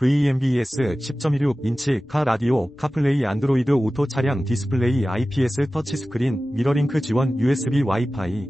VMBS 10.16인치 카 라디오, 카플레이 안드로이드 오토 차량 디스플레이 IPS 터치스크린, 미러링크 지원 USB 와이파이.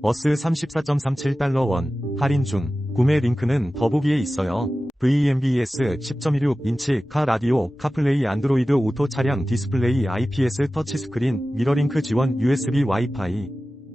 어스 34.37달러 원, 할인 중. 구매 링크는 더보기에 있어요. VMBS 10.16인치 카 라디오, 카플레이 안드로이드 오토 차량 디스플레이 IPS 터치스크린, 미러링크 지원 USB 와이파이.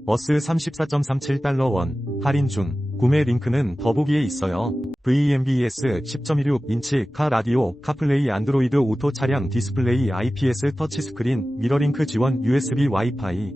어스 34.37달러 원, 할인 중. 구매 링크는 더보기에 있어요. VMBS 10.16인치 카 라디오, 카플레이 안드로이드 오토 차량 디스플레이 IPS 터치스크린, 미러링크 지원 USB 와이파이.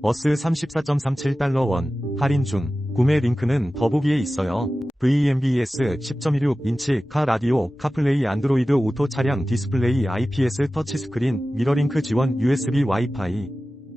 어스 34.37달러 원, 할인 중. 구매 링크는 더보기에 있어요. VMBS 10.16인치 카 라디오, 카플레이 안드로이드 오토 차량 디스플레이 IPS 터치스크린, 미러링크 지원 USB 와이파이.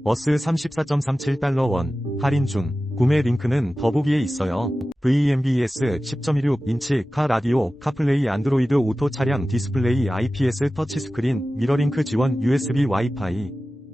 어스 34.37달러 원, 할인 중. 구매 링크는 더보기에 있어요. VMBS 10.16인치 카 라디오, 카플레이 안드로이드 오토 차량 디스플레이 IPS 터치스크린, 미러링크 지원 USB 와이파이.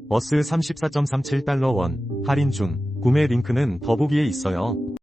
어스 34.37달러 원, 할인 중. 구매 링크는 더보기에 있어요.